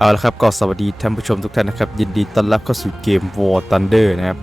เอาละครับก็สวัสดีท่านผู้ชมทุกท่านนะครับ ยินดีต้อนรับเข้าสู่เกม War Thunder นะครับ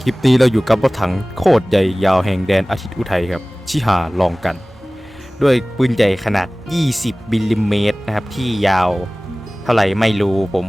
คลิปนี้เราอยู่กับรถถังโคตรใหญ่ยาวแห่งแดนอาทิตย์อุทัยครับ ชิหาลองกัน ด้วยปืนใหญ่ขนาด 20มิลลิเมตรนะครับ ที่ยาวเท่าไหร่ไม่รู้ผม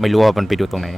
ไม่รู้ว่ามันไปดูตรงไหน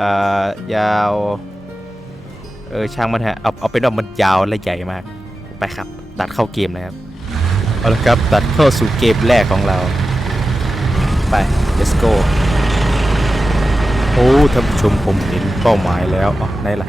อ่ายาวเออช่างมันฮะเอาเอาเป็นว่ามันยาวและใหญ่มากไปครับ ตัดเข้าเกมเลยครับเอาละครับตัดเข้าสู่เกมแรกของเรา ไป let's go โอ้ท่านผู้ชมผมเห็นเป้าหมายแล้วอ๋อไหนล่ะ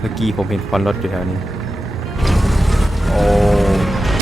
เมื่อกี้ผมเห็นควันรถอยู่แถวนี้ โอ้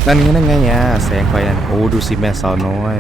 นั่นไงนั่นไงเนี่ยแสงไฟนั่นโอ้ดูสิแม่สาวน้อย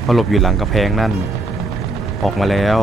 เขาหลบอยู่หลังกระแพงนั่น ออกมาแล้ว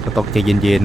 เราต้องใจเย็น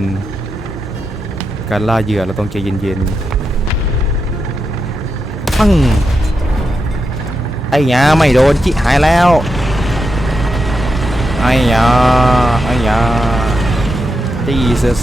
ๆ การล่าเหยื่อเราต้องใจเย็นๆ ปังไอ้ยาไม่โดนจิหายแล้วไอ้ยาไอ้ยา Jesus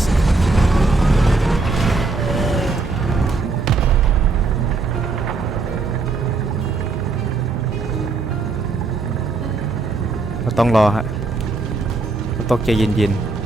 เราต้องรอฮะเราต้องใจเย็นๆ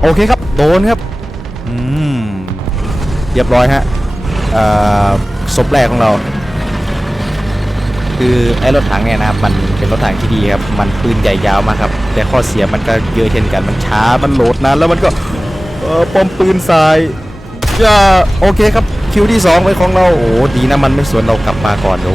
โอเคครับ โดนครับ อืม เรียบร้อยฮะศพแรกของเรา คือไอ้รถถังเนี่ยนะครับมันเป็นรถถังที่ดีครับมันปืนใหญ่ยาวมากครับ แต่ข้อเสียมันก็เยอะเช่นกันมันช้ามันโหลดนานแล้วมันก็เออปอมปืนสายอย่าโอเคครับคิวที่2ไว้ของเราโอ้ดีนะมันไม่สวนเรากลับมาก่อนโอ้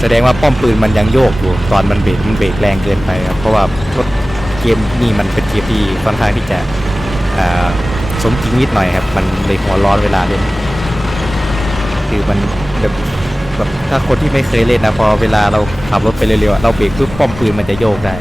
แสดงว่าป้อมปืนมันยังโยกอยู่ตอนมันเบรกมันเบรกแรงเกินไปครับเพราะว่ารถเกมนี่มันเป็นเกมที่ค่อนข้างที่จะ สมจริงนิดหน่อยครับ มันเลยหัวร้อนเวลาเล่น คือมันแบบแบบถ้าคนที่ไม่เคยเล่นนะพอเวลาเราขับรถไปเร็วๆเราเบรกปุ๊บป้อมปืนมันจะโยกได้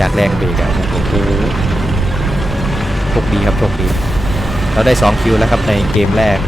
จากแรงเบรกอะโอ้โหโชคดีครับโชคดี เราได้ 2 คิวแล้วครับในเกมแรก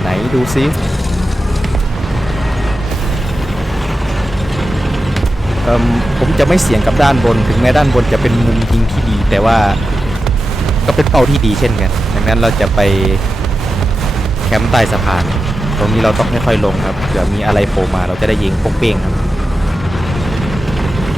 ไหนดูซิ ผมจะไม่เสี่ยงกับด้านบน ถึงแม้ด้านบนจะเป็นมุมยิงที่ดี แต่ว่าก็เป็นเป้าที่ดีเช่นกัน ดังนั้นเราจะไปแคมป์ใต้สะพาน ตรงนี้เราต้องค่อยๆลงครับเผื่อมีอะไรโผล่มาเราจะได้ยิงโป้งๆครับ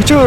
เจ้า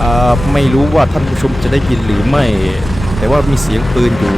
อ่าไม่รู้ว่าท่านผู้ชมจะได้ยินหรือไม่ แต่ว่ามีเสียงปืนอยู่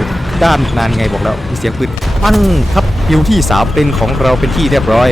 ด้านนานไงบอกแล้วมีเสียงปืนปั้งครับคิวที่สามเป็นของเราเป็นที่เรียบร้อย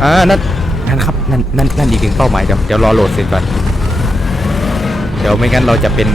อ่านั่นนั่นครับนั่นนั่นนั่นอีกหนึ่งเป้าหมายเดี๋ยวเดี๋ยวรอโหลดเสร็จก่อนเดี๋ยวไม่งั้นเราจะเป็น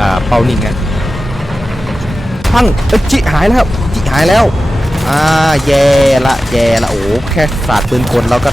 อ่าเป้านิ่งกันปั้งเอ้ยจิหายแล้วครับจิหายแล้วอ่าแย่ละแย่ละโอ้แค่สาดปืนคนเราก็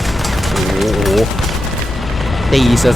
โอ้โหตีเสย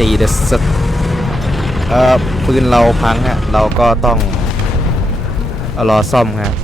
ตีเดสเอ่อปืนเราพังฮะเราก็ต้องเอารอซ่อมฮะ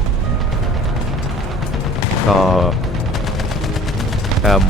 ก็เอ่ม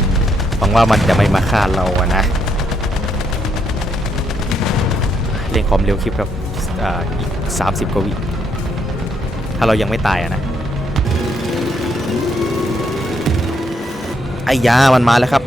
หวังว่ามันจะไม่มาฆ่าเราอะนะเร่งความเร็วคลิปครับอีก30กว่าวิถ้าเรายังไม่ตายอะนะไอ้ยามันมาแล้วครับ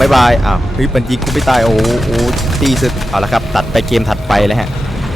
บายบายอ้าวเฮ้ยมันยิงกูไม่ตายโอ้โหโอ้โหตีสุดเอาละครับ ตัดไปเกมถัดไปแล้วฮะ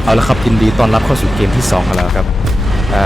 เอาละครับยินดีต้อนรับเข้าสู่เกมที่2ของเราครับอ่า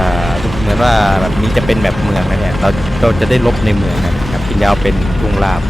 เหมือนว่าแบบนี้จะเป็นแบบเมืองนะเนี่ย เราเราจะได้ลบในเมืองนะครับกินยาวเป็นทุ่งราบ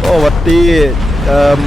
โอ้หวัดดีเอ่อ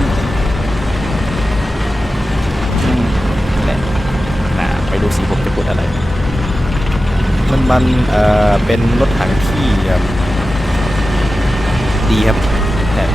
อืมเนี่ยน่าไปดูสิผมจะพูดอะไร มันมันเอ่อเป็นรถถังที่แบบดีครับ แต่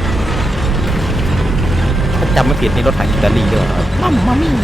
ถ้าจำไม่ผิดนี่รถถังอิตาลีด้วยมัมมามี่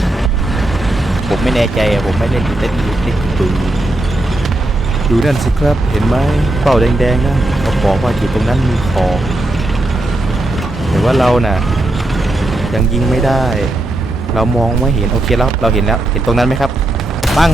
ผมไม่แน่ใจอะผมไม่เล่นอิตาลีเล่นปืนดูนั่นสิครับ เห็นไหมเป้าแดงๆนั่นเขาบอกว่าจุดตรงนั้นมีของแต่ว่าเราน่ะ ยังยิงไม่ได้ เรามองไม่เห็นโอเคแล้วเราเห็นแล้วเห็นตรงนั้นไหมครับปั้ง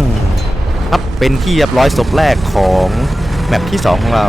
ครับเป็นที่เรียบร้อยศพแรกของแมปที่สองของเรา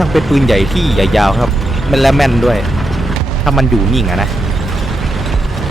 ช่างเป็นปืนใหญ่ที่ใหญ่ยาวครับม่นและแม่นด้วย ถ้ามันอยู่นิ่งอะนะ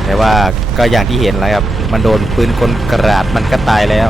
แต่ว่าก็อย่างที่เห็นแล้วครับ มันโดนปืนกลกราดมันก็ตายแล้ว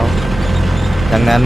ดังนั้น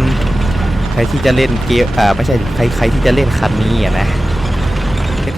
ใครที่จะเล่นเกมอ่าไม่ใช่ใครใครที่จะเล่นคันนี้อะนะ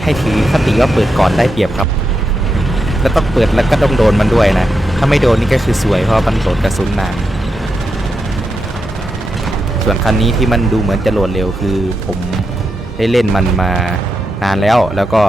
ให้ถือคติว่าเปิดก่อนได้เปรียบครับ แล้วต้องเปิดแล้วก็ต้องโดนมันด้วยนะ ถ้าไม่โดนนี่ก็คือสวยเพราะมันโหลดกระสุนนาน ส่วนคันนี้ที่มันดูเหมือนจะโหลดเร็วคือผม ได้เล่นมันมานานแล้ว แล้วก็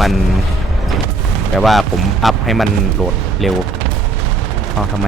มันแปลว่าผมอัพให้มันโหลดเร็วเอาทำไม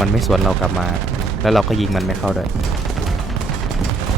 มันไม่สวนเรากลับมา แล้วเราก็ยิงมันไม่เข้าด้วย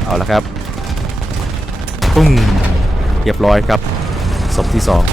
เอาละครับปุ้งเรียบร้อยครับศพที่สอง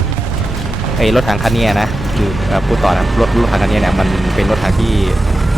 ไอ้รถถังคันนี้นะคือพูดต่อนะรถรถถังคันนี้เนี่ยมันเป็นรถถังที่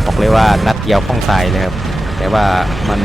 บอกเลยว่านัดเดียวคล่องตายเลยครับแต่ว่ามัน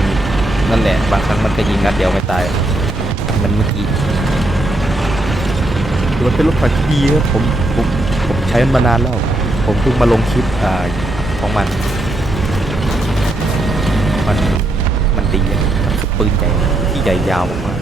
นั่นแหละบางครั้งมันก็ยิงนัดเดียวไม่ตาย มันเมื่อกี้มันเป็นรถถังที่ดีครับผมผมผมใช้มันมานานแล้ว ผมเพิ่งมาลงคลิปอ่าของมัน มันมันดีอะมันคือปืนใหญ่ที่ใหญ่ยาวมาก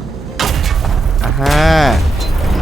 ๆอ่าฮะ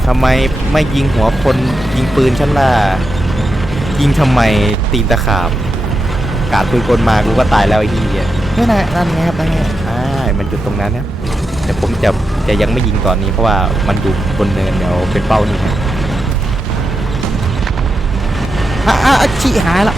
ทำไมไม่ยิงหัวคนยิงปืนฉันล่ะยิงทำไมตีนตะขาบ กาดปืนกลมากูก็ตายแล้วไอ้ที่เนี่นะนั่นไงครับนั่นไงอ่ามันจุดตรงนั้นนะ จะจะยังไม่ยิงตอนนี้เพราะว่ามันอยู่บนเนินเดี๋ยวเป็นเป้านี่ฮะอะอะอะชิหายละ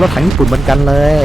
รถถังญี่ปุ่นเหมือนกันเลย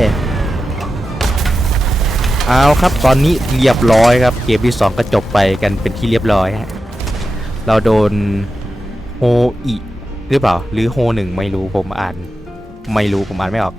เอาครับตอนนี้เรียบร้อยครับเกมที่ 2 ก็จบไปกันเป็นที่เรียบร้อยฮะเราโดนโฮอิหรือเปล่า หรือโฮหนึ่งไม่รู้ผมอ่าน ไม่รู้ผมอ่านไม่ออก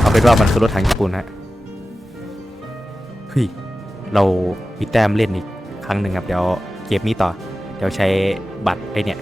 เอาเป็นว่ามันคือรถถังญี่ปุ่นฮะเฮ้ย เรามีแต้มเล่นอีกครั้งหนึ่งครับเดี๋ยวเกมนี้ต่อ เดี๋ยวใช้บัตรไอเนี่ย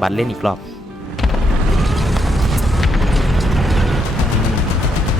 บัตรเล่นอีกรอบ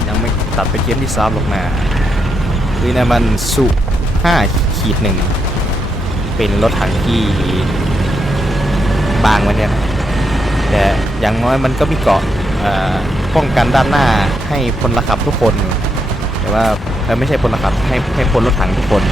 ยังไม่ตัดไปเกมที่สามลงมาคือนะมันสุห้าขีดหนึ่งเป็นรถถังที่บางวันเนี่ยแต่อย่างน้อยมันก็มีเกาะป้องกันด้านหน้าให้พลขับทุกคน แต่ว่าเออไม่ใช่พลขับให้ให้พลรถถังทุกคน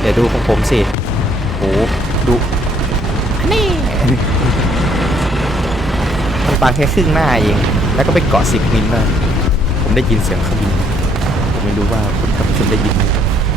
เดี๋ยวดูของผมสิโอ้ดูนี่มันบางแค่ครึ่งหน้าเอง แล้วก็ไปเกาะสิบมิลนะผมได้ยินเสียงเครื่องบินผมไม่รู้ว่าคุณท่านผู้ชมได้ยินไหม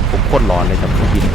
ผมโคตรร้อนเลยครับเครื่องบิน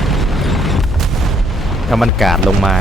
ถ้ามันกาดลงมา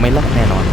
ไม่รอดแน่นอน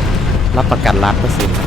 รับประกันล้านเปอร์เซ็นต์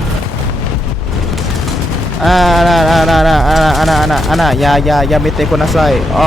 อ่าน่าน่าน่าน่าอ่าอาน่าอาน่าอ่าน่ายายายาเมเตโกนาไซอ๋อ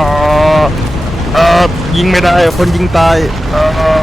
เออยิงไม่ได้ คนยิงตายเออ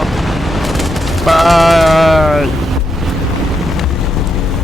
บาย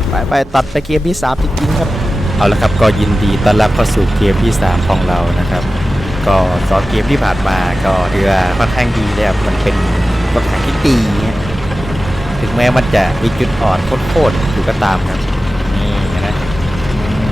ไปไปตัดไปเกมที่สามจริงๆครับ เอาละครับก็ยินดีต้อนรับเข้าสู่เกมที่ 3 ของเรานะครับ ก็สองเกมที่ผ่านมาก็เรือค่อนข้างดีเลยครับมันเป็นรถถังที่ตีถึงแม้มันจะมีจุดอ่อนโคตรๆอยู่ก็ตามครับ นี่นะอืม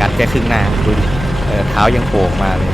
กัด แค่ครึ่งหน้าดูดิเท้ายังโผล่มาเลย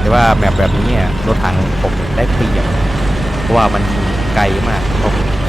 แต่ว่าแมปแบบนี้เนี่ยรถถังผมได้เปรียบเพราะว่ามันไกลมาก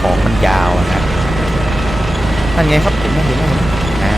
ของมันยาวนะนั่นไงครับเห็นไหมเห็นไหมเห็นไหมอ่า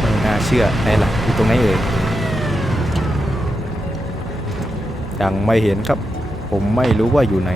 ไม่น่าเชื่อไหนล่ะอยู่ตรงไหนเอ่ยยังไม่เห็นครับ ผมไม่รู้ว่าอยู่ไหน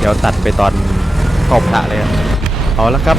เดี๋ยวตัดไปตอนเข้าพระเลยเอาละครับ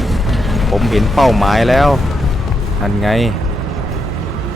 ผมเห็นเป้าหมายแล้วนั่นไง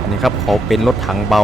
อันนี้ครับเขาเป็นรถถังเบา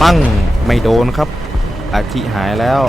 ปั้งไม่โดนครับอาชิหายแล้ว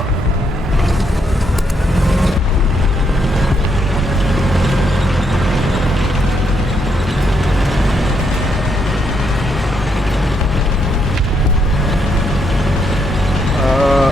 เออ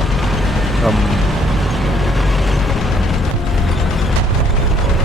อืม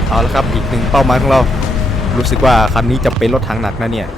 เอาละครับอีกหนึ่ง เป้าหมายของเรา รู้สึกว่าคันนี้จะเป็นรถถังหนักนะเนี่ย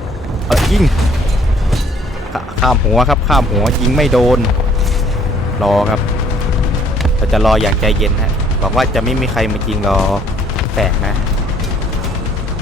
เออยิงข้ามหัวครับข้ามหัวยิงไม่โดน รอครับ เราจะรออย่างใจเย็นฮะหวังว่าจะไม่มีใครมายิงเราแตกนะ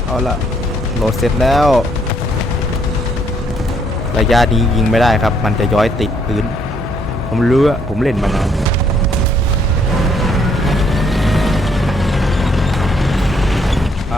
เอาละโหลดเสร็จแล้ว ระยะนี้ยิงไม่ได้ครับ มันจะย้อยติดพื้น ผมรู้อะผมเล่นมานาน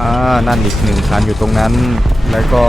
อ่าอ่านั่นอีกหนึ่งคันอยู่ตรงนั้น แล้วก็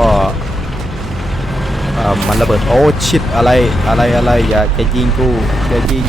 เอ่อมันระเบิดโอ้ชิดอะไรอะไรอะไรอย่าจะยิงกูอย่ายิง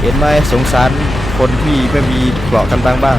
เห็นไหมสงสารคนที่ไม่มีเกราะกันบ้างบ้าง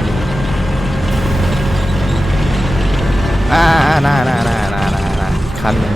อ่าอ่าน่าน่าน่าน่าน่าน่าอีกคันหนึง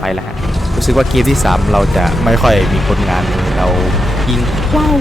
ไปแล้วฮะรู้สึกว่าเกมที่ 3 เราจะไม่ค่อยมีผลงานเลยเรายิงว้าว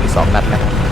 มีสองนัดนะครับ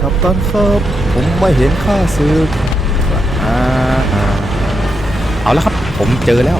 ครับตันครับ ผมไม่เห็นค่าศึกอ่าอ่าเอาแล้วครับ ผมเจอแล้ว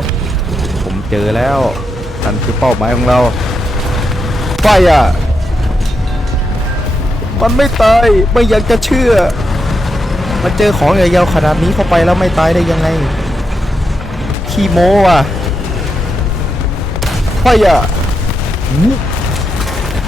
ผมเจอแล้ว นั่นคือเป้าหมายของเรา ไฟอะ มันไม่ตาย ไม่อยากจะเชื่อ มาเจอของใหญ่ยาวขนาดนี้เข้าไปแล้วไม่ตายได้ยังไง ขี้โม้อะ ไฟอะหู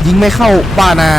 ยิงไม่เข้าบ้านา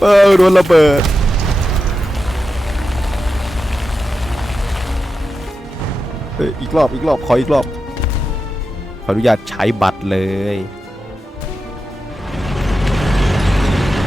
เออโดนระเบิดเฮ้ยอีกรอบอีกรอบขออีกรอบขออนุญาตใช้บัตรเลย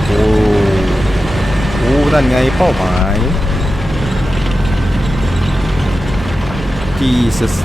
โอ้โอ้นั่นไงเป้าหมาย Jesus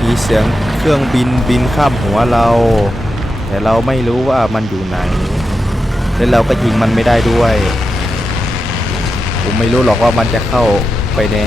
มีเสียงเครื่องบินบินข้ามหัวเรา แต่เราไม่รู้ว่ามันอยู่ไหน และเราก็ยิงมันไม่ได้ด้วย ผมไม่รู้หรอกว่ามันจะเข้าไปใน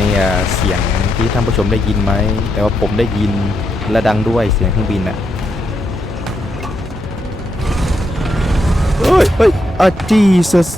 เสียงที่ท่านผู้ชมได้ยินไหม แต่ว่าผมได้ยินและดังด้วยเสียงเครื่องบินอะเฮ้ยเฮ้ยอะ Jesus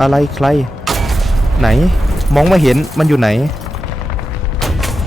อะไรใคร ไหน มองไม่เห็นมันอยู่ไหน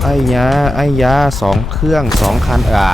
ไอ้ยาไอ้ยาสองเครื่องสองคันอ่า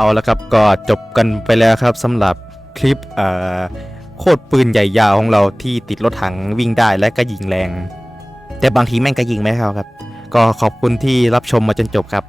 เอาแล้วครับก็จบกันไปแล้วครับสำหรับคลิปเอ่อโคตรปืนใหญ่ยาวของเราที่ติดรถถังวิ่งได้และก็ยิงแรง แต่บางทีแม่งก็ยิงไม่เข้าครับ ก็ขอบคุณที่รับชมมาจนจบครับ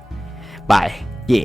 บายเย่